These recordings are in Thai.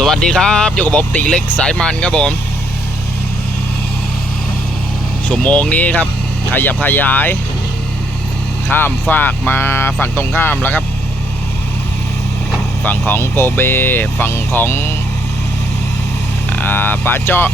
สวัสดีครับอยู่กับผมตีเล็กสายมันครับผมชั่วโมงนี้ครับ ขยับขยาย ข้ามฟากมาฝั่งตรงข้ามแล้วครับ ฝั่งของโกเบ ฝั่งของอปาเจาะ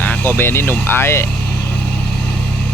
นะโกเบนี่หนุ่มไอซ์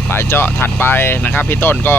ปาเจาะถัดไปนะครับ พี่ต้นก็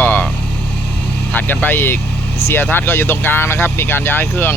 ถัดกันไปอีกเสียทัดก็อยู่ตรงกลางนะครับ มีการย้ายเครื่อง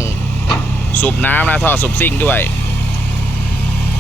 สูบน้ำนะท่อสูบซิ่งด้วย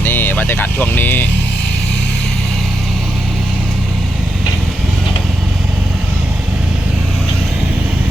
นี่บรรยากาศช่วงนี้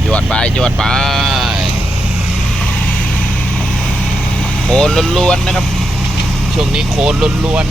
จวดไปจวดไปโคนล้วนๆนะครับ ช่วงนี้โคนล้วน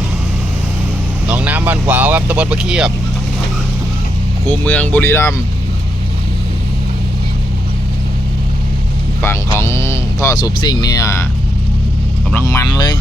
ๆหนองน้ำบ้านขวาวครับตำบลประเคียบคูเมืองบุรีรัมย์ ฝั่งของท่อสูบซิ่งเนี่ยกำลังมันเลย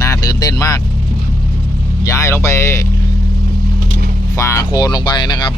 น่าตื่นเต้นมาก ย้ายลงไป ฝ่าโคนลงไปนะครับ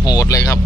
โหดๆเลยครับ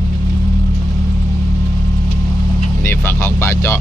นี่ฝั่งของป่าเจาะ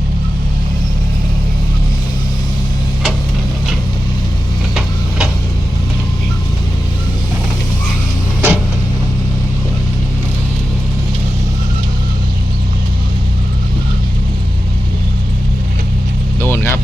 นู่นครับ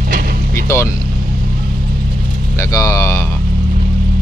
พี่ต้น แล้วก็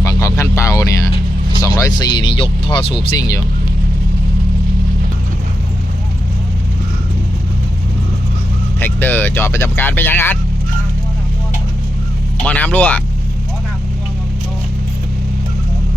ฝั่งของท่านเปาเนี่ย204นี่ยกท่อสูบซิ่งอยู่แท็กเตอร์จอดประจำการไปยังอัดมอน้ำรั่ว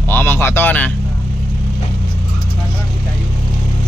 อ๋อมังขอต้อนะ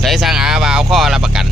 ใส่สร้างอาบาเอาข้อรับประกัน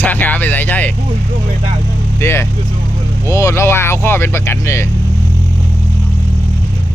สร้างอาไปใส่ใจพูดร่วงเลยได้เดี๋ยคือสูงเลยโอ้เราว่าเอาข้อเป็นประกันเนี่ย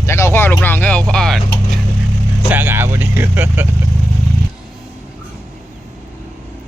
จะเอาข้อลูกน้องเออเอาข้อสร้างอาวันนี้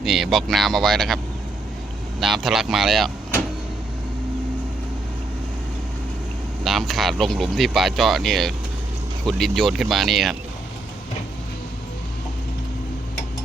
นี่บล็อกน้ำเอาไว้นะครับ น้ำทะลักมาแล้ว น้ำขาดลงหลุมที่ป่าเจาะเนี่ยขุดดินโยนขึ้นมานี่ครับ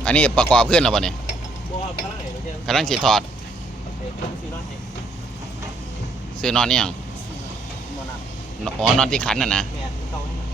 อันนี้ประกอบขึ้นหรือเปล่าเนี่ยบ่พลังไหนเนี่ยกำลังสีถอดเอ็ดซีนอนให้ซื้อนอนนี่ยังมอนับอ๋อนอนที่ขันน่ะนะแม่เตาให้มา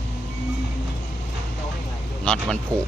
เตาให้มาอยู่น็อตมันผุ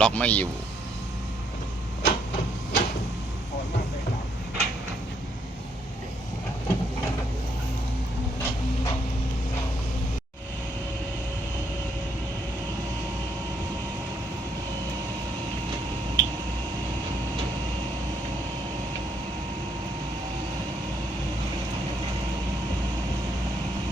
ล็อกไม่อยู่ อ่อนมากเลยครับ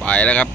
ไป แล้วครับ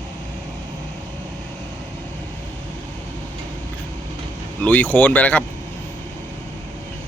ลุยโคลนไปแล้วครับ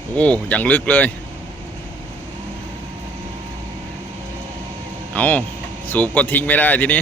โอ้ยังลึกเลย เอาสูบก็ทิ้งไม่ได้ทีนี้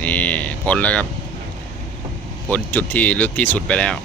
นี่พ้นแล้วครับพ้นจุดที่ลึกที่สุดไปแล้ว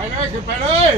ไปเลยขึ้นไปเลย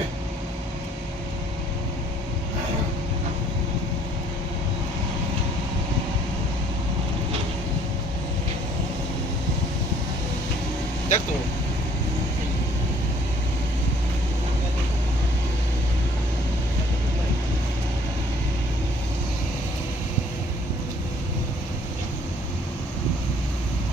จักตู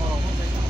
ออกมาไปครับ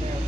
แล้ว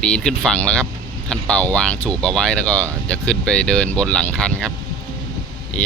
ปีนขึ้นฝั่งแล้วครับ ท่านเป่าวางสูบเอาไว้แล้วก็จะขึ้นไปเดินบนหลังคันครับ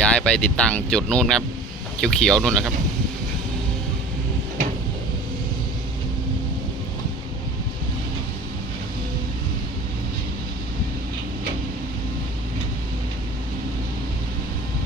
ย้ายไปติดตั้งจุดนู่นครับ เขียวๆนู่นนะครับ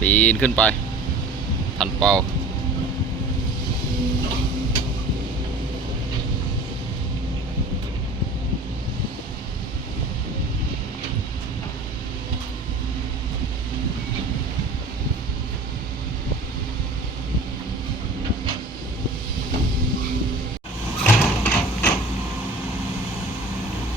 ปีนขึ้นไปท่านเป่า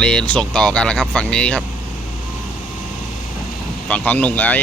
เลนส่งต่อกันแล้วครับ ฝั่งนี้ครับ ฝั่งของหนุ่งไอ้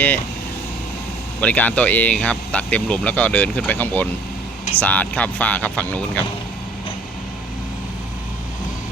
บริการตัวเองครับ ตักเต็มหลุมแล้วก็เดินขึ้นไปข้างบนสาดข้ามฟ้าครับฝั่งนู้นครับ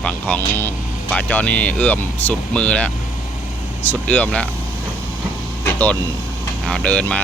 ฝั่งของป่าจอนี่เอื้อมสุดมือแล้ว สุดเอื้อมแล้วพี่ต้นเอาเดินมา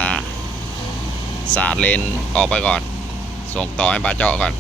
สาดเลนออกไปก่อน ส่งต่อให้ป่าเจาะก่อน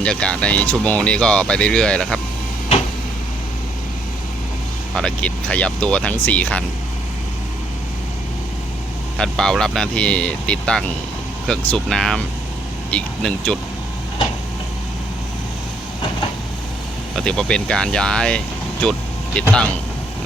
บรรยากาศในชั่วโมงนี้ก็ไปเรื่อยๆแล้วครับภารกิจขยับตัวทั้ง 4 คัน ท่านเปารับหน้าที่ติดตั้งเครื่องสูบน้ำอีกหนึ่งจุดก็ถือว่าเป็นการย้ายจุดติดตั้ง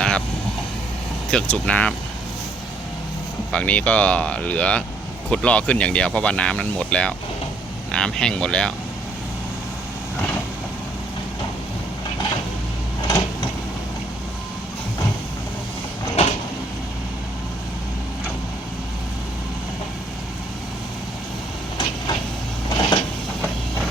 นะครับ เครื่องสูบน้ำฝั่งนี้ก็เหลือขุดลอกขึ้นอย่างเดียวเพราะว่าน้ำนั้นหมดแล้ว น้ำแห้งหมดแล้ว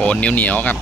คนเหนียวๆครับ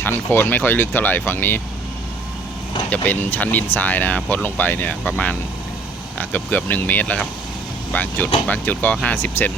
ชั้นโคนไม่ค่อยลึกเท่าไหร่ฝั่งนี้ จะเป็นชั้นดินทรายนะพ้นลงไปเนี่ยประมาณเกือบเกือบหนึ่งเมตรแล้วครับ บางจุด บางจุดก็ 50เซน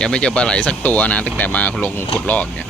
ยังไม่เจอปลาไหลสักตัวนะ ตั้งแต่มาลงขุดลอกเนี่ย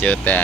เจอแต่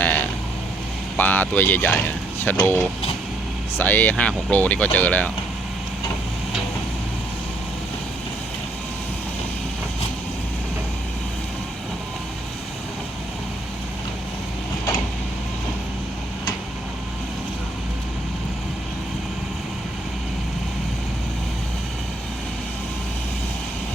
ปลาตัวใหญ่ๆนะชะโดไซส์ห้าหกโลนี่ก็เจอแล้ว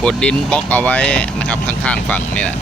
ขุดดินบล็อกเอาไว้นะครับข้างๆฝั่งนี่แหละ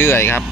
เรื่อยๆครับ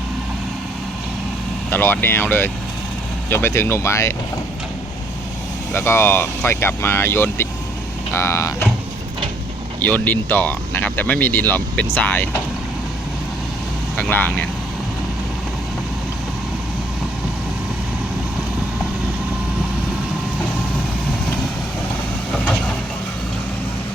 ตลอดแนวเลย จนไปถึงหนุ่มไอ้แล้วก็ค่อยกลับมาโยนติโยนดินต่อนะครับ แต่ไม่มีดินหรอกเป็นทรายข้างล่างเนี่ย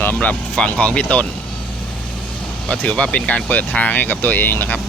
สำหรับฝั่งของพี่ต้น ก็ถือว่าเป็นการเปิดทางให้กับตัวเองนะครับ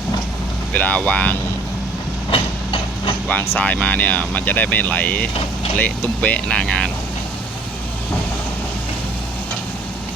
เวลาวาง วางทรายมาเนี่ย มันจะได้ไม่ไหลเละตุ้มเป๊ะหน้างาน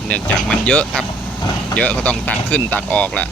เนื่องจากมันเยอะครับ เยอะก็ต้องตักขึ้นตักออกแหละ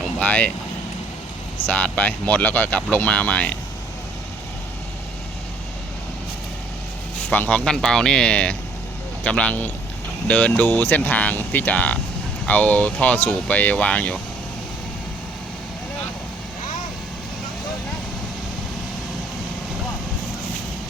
ผมไอ้สาดไปหมดแล้วก็กลับลงมาใหม่ ฝั่งของท่านเปานี่กำลัง เดินดูเส้นทางที่จะเอาท่อสูบไปวางอยู่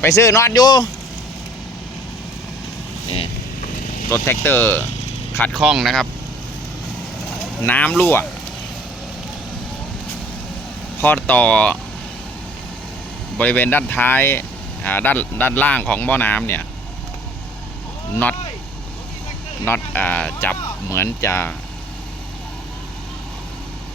ไปซื้อน็อตอยู่นี่รถแท็กเตอร์ขัดข้องนะครับ น้ำรั่วข้อต่อบริเวณด้านท้ายด้านด้านล่างของหม้อน้ำเนี่ยน็อต น็อตจับเหมือนจะ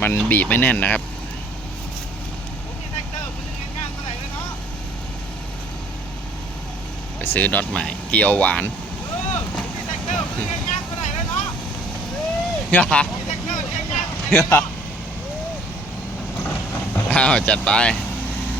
มันบีบไม่แน่นนะครับ ไปซื้อน็อตใหม่ เกียวหวานอ้าวจัดไป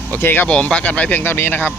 โอเคครับผมพักกันไว้เพียงเท่านี้นะครับ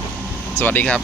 สวัสดีครับ